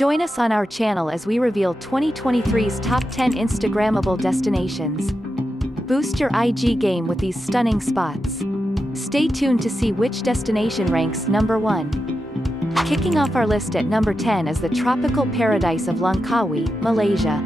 Join us on our channel as we reveal 2023's top 10 Instagrammable destinations. Boost your IG game with these stunning spots. Stay tuned to see which destination ranks number 1. Kicking off our list at number 10 is the tropical paradise of Langkawi, Malaysia.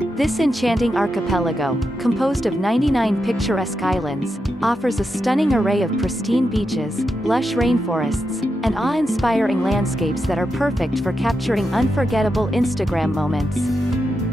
This enchanting archipelago, composed of 99 picturesque islands, offers a stunning array of pristine beaches, lush rainforests, and awe-inspiring landscapes that are perfect for capturing unforgettable Instagram moments.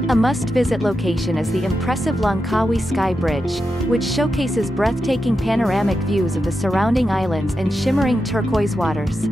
A must-visit location is the impressive Langkawi Sky Bridge, which showcases breathtaking panoramic views of the surrounding islands and shimmering turquoise waters.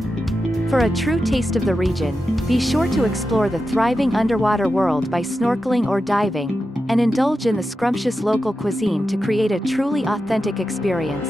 For a true taste of the region, be sure to explore the thriving underwater world by snorkeling or diving, and indulge in the scrumptious local cuisine to create a truly authentic experience.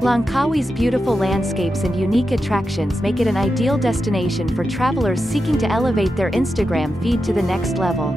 Langkawi's beautiful landscapes and unique attractions make it an ideal destination for travelers seeking to elevate their Instagram feed to the next level.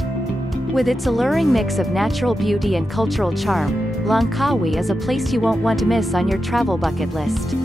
With its alluring mix of natural beauty and cultural charm, Langkawi is a place you won't want to miss on your travel bucket list.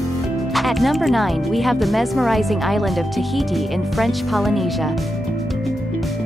At number 9 we have the mesmerizing island of Tahiti in French Polynesia.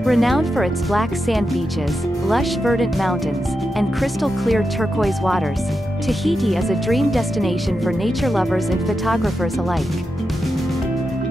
Renowned for its black sand beaches, lush verdant mountains, and crystal clear turquoise waters, Tahiti is a dream destination for nature lovers and photographers alike.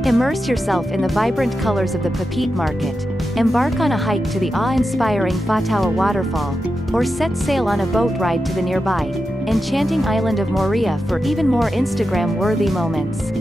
Immerse yourself in the vibrant colors of the Papeete Market, embark on a hike to the awe-inspiring Fautaua waterfall, or set sail on a boat ride to the nearby, enchanting island of Moorea for even more Instagram-worthy moments.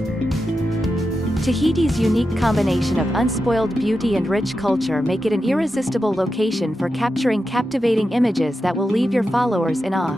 Tahiti's unique combination of unspoiled beauty and rich culture make it an irresistible location for capturing captivating images that will leave your followers in awe.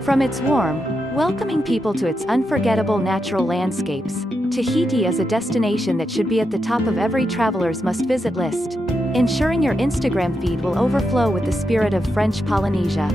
From its warm, welcoming people to its unforgettable natural landscapes, Tahiti is a destination that should be at the top of every traveler's must-visit list, ensuring your Instagram feed will overflow with the spirit of French Polynesia.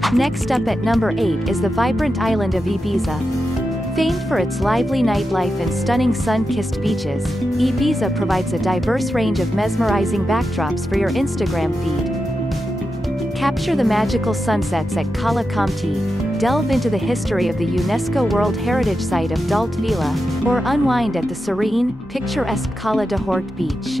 Next up at number 8 is the vibrant island of Ibiza. Famed for its lively nightlife and stunning sun-kissed beaches, Ibiza provides a diverse range of mesmerizing backdrops for your Instagram feed. Capture the magical sunsets at Cala Comte, delve into the history of the UNESCO World Heritage Site of Dalt Vila, or unwind at the serene, picturesque Cala de Hort Beach.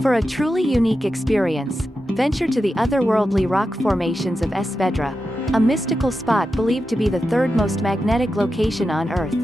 For a truly unique experience, venture to the otherworldly rock formations of Es Vedrà, a mystical spot believed to be the third most magnetic location on Earth.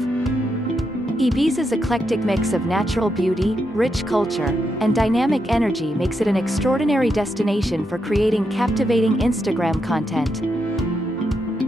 Ibiza's eclectic mix of natural beauty, rich culture, and dynamic energy makes it an extraordinary destination for creating captivating Instagram content.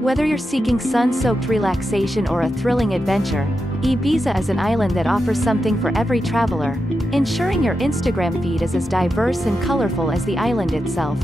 Whether you're seeking sun-soaked relaxation or a thrilling adventure, Ibiza is an island that offers something for every traveler, ensuring your Instagram feed is as diverse and colorful as the island itself.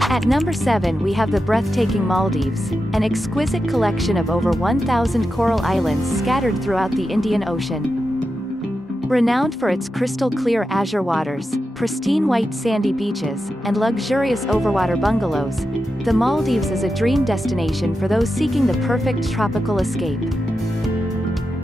At number 7 we have the breathtaking Maldives, an exquisite collection of over 1,000 coral islands scattered throughout the Indian Ocean. Renowned for its crystal clear azure waters, pristine white sandy beaches, and luxurious overwater bungalows, the Maldives is a dream destination for those seeking the perfect tropical escape.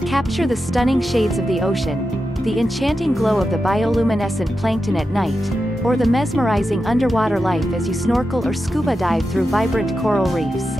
Capture the stunning shades of the ocean, the enchanting glow of the bioluminescent plankton at night, or the mesmerizing underwater life as you snorkel or scuba dive through vibrant coral reefs.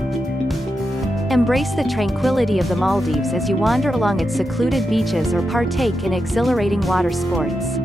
Embrace the tranquility of the Maldives as you wander along its secluded beaches or partake in exhilarating water sports.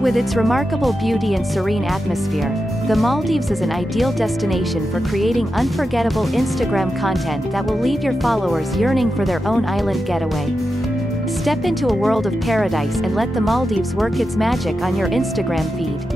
With its remarkable beauty and serene atmosphere, the Maldives is an ideal destination for creating unforgettable Instagram content that will leave your followers yearning for their own island getaway. Step into a world of paradise and let the Maldives work its magic on your Instagram feed.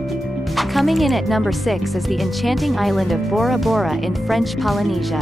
Coming in at number 6 is the enchanting island of Bora Bora in French Polynesia.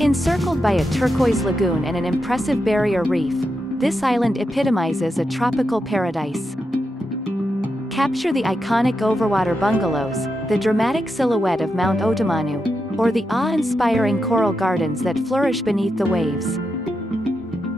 Encircled by a turquoise lagoon and an impressive barrier reef, this island epitomizes a tropical paradise. Capture the iconic overwater bungalows, the dramatic silhouette of Mount Otemanu, or the awe-inspiring coral gardens that flourish beneath the waves.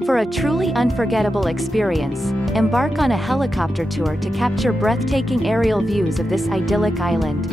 For a truly unforgettable experience, embark on a helicopter tour to capture breathtaking aerial views of this idyllic island.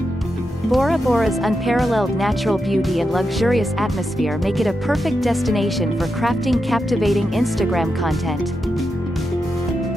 Bora Bora's unparalleled natural beauty and luxurious atmosphere make it a perfect destination for crafting captivating Instagram content.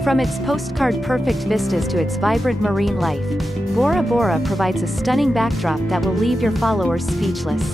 From its postcard perfect vistas to its vibrant marine life, Bora Bora provides a stunning backdrop that will leave your followers speechless.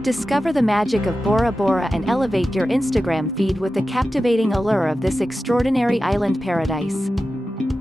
Discover the magic of Bora Bora and elevate your Instagram feed with the captivating allure of this extraordinary island paradise.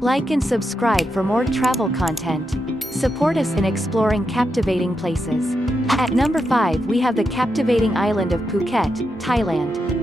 Like and subscribe for more travel content. Support us in exploring captivating places. At number 5 we have the captivating island of Phuket, Thailand.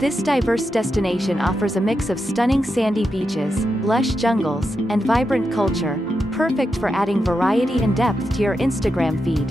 This diverse destination offers a mix of stunning sandy beaches, lush jungles, and vibrant culture, perfect for adding variety and depth to your Instagram feed.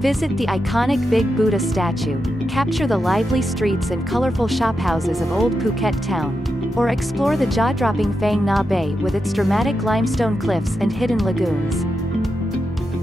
Visit the iconic Big Buddha statue, capture the lively streets and colorful shophouses of Old Phuket town, or explore the jaw-dropping Phang Nga Bay with its dramatic limestone cliffs and hidden lagoons.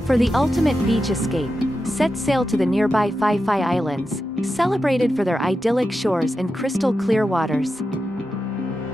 For the ultimate beach escape, set sail to the nearby Phi Phi Islands, celebrated for their idyllic shores and crystal clear waters.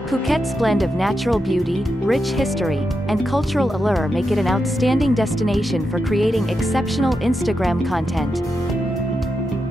Phuket's blend of natural beauty, rich history, and cultural allure make it an outstanding destination for creating exceptional Instagram content.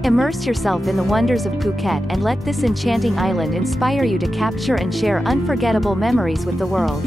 Immerse yourself in the wonders of Phuket and let this enchanting island inspire you to capture and share unforgettable memories with the world.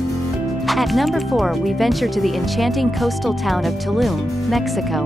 At number 4 we venture to the enchanting coastal town of Tulum, Mexico.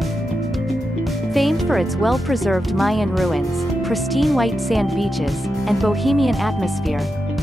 Famed for its well-preserved Mayan ruins, pristine white sand beaches, and bohemian atmosphere,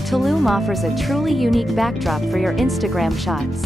Tulum offers a truly unique backdrop for your Instagram shots.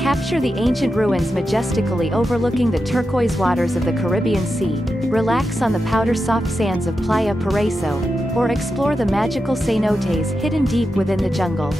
Capture the ancient ruins majestically overlooking the turquoise waters of the Caribbean Sea, relax on the powder-soft sands of Playa Paraiso, or explore the magical cenotes hidden deep within the jungle.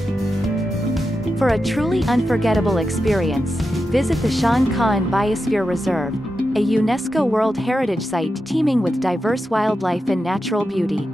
For a truly unforgettable experience, visit the Sian Ka'an Biosphere Reserve, a UNESCO World Heritage Site teeming with diverse wildlife and natural beauty.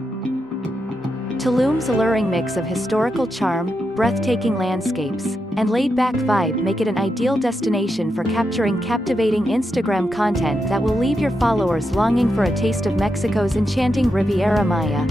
Tulum's alluring mix of historical charm, breathtaking landscapes, and laid-back vibe make it an ideal destination for capturing captivating Instagram content that will leave your followers longing for a taste of Mexico's enchanting Riviera Maya.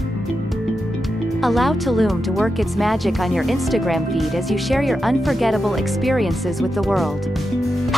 Allow Tulum to work its magic on your Instagram feed as you share your unforgettable experiences with the world.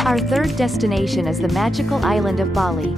Our third destination is the magical island of Bali.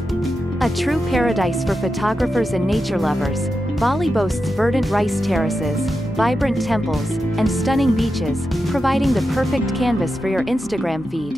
A true paradise for photographers and nature lovers, Bali boasts verdant rice terraces, vibrant temples, and stunning beaches, providing the perfect canvas for your Instagram feed.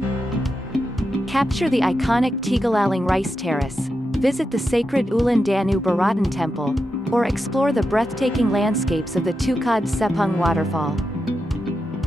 Capture the iconic Tegallalang Rice Terrace, visit the sacred Ulun Danu Beratan Temple, or explore the breathtaking landscapes of the Tukad Cepung waterfall.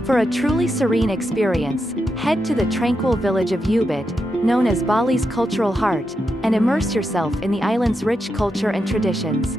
For a truly serene experience, head to the tranquil village of Ubud, known as Bali's cultural heart, and immerse yourself in the island's rich culture and traditions.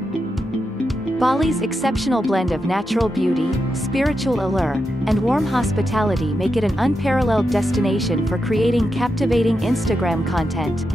Bali's exceptional blend of natural beauty, spiritual allure, and warm hospitality make it an unparalleled destination for creating captivating Instagram content.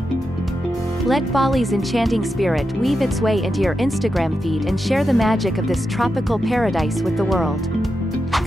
Let Bali's enchanting spirit weave its way into your Instagram feed and share the magic of this tropical paradise with the world.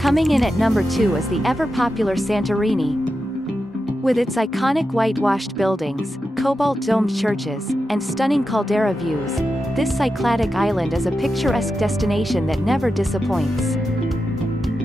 Coming in at number 2 is the ever-popular Santorini. With its iconic whitewashed buildings, cobalt-domed churches, and stunning caldera views, this Cycladic island is a picturesque destination that never disappoints.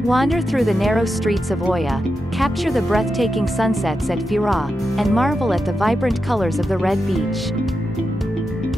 Wander through the narrow streets of Oia, capture the breathtaking sunsets at Fira, and marvel at the vibrant colors of the red beach.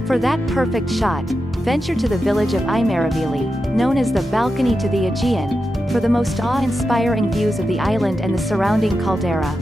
For that perfect shot, venture to the village of Imerovigli, known as the balcony to the Aegean, for the most awe-inspiring views of the island and the surrounding caldera.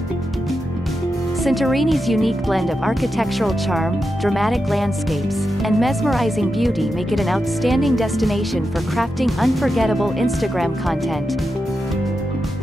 Santorini's unique blend of architectural charm, dramatic landscapes, and mesmerizing beauty make it an outstanding destination for crafting unforgettable Instagram content.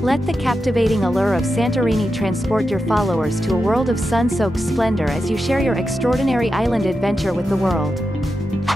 Let the captivating allure of Santorini transport your followers to a world of sun-soaked splendor as you share your extraordinary island adventure with the world.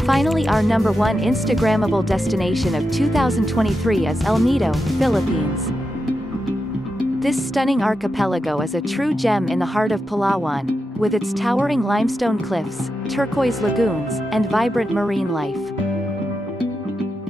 Finally our number one Instagrammable destination of 2023 is El Nido, Philippines. This stunning archipelago is a true gem in the heart of Palawan, with its towering limestone cliffs, turquoise lagoons, and vibrant marine life.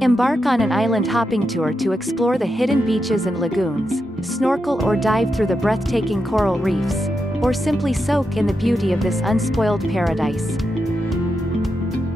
Embark on an island hopping tour to explore the hidden beaches and lagoons, snorkel or dive through the breathtaking coral reefs, or simply soak in the beauty of this unspoiled paradise.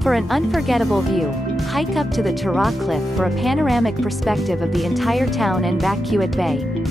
For an unforgettable view, hike up to the Taraw Cliff for a panoramic perspective of the entire town and Bacuit Bay,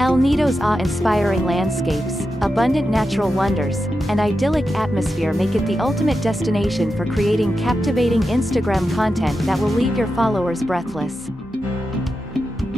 El Nido's awe-inspiring landscapes, abundant natural wonders, and idyllic atmosphere make it the ultimate destination for creating captivating Instagram content that will leave your followers breathless.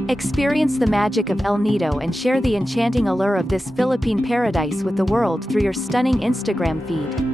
Experience the magic of El Nido and share the enchanting allure of this Philippine paradise with the world through your stunning Instagram feed.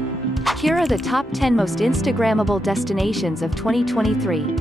Here are the top 10 most Instagrammable destinations of 2023.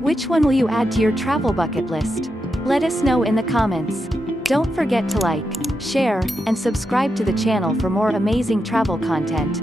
Which one will you add to your travel bucket list? Let us know in the comments. Don't forget to like, share, and subscribe to the channel for more amazing travel content.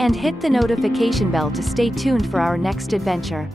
And hit the notification bell to stay tuned for our next adventure.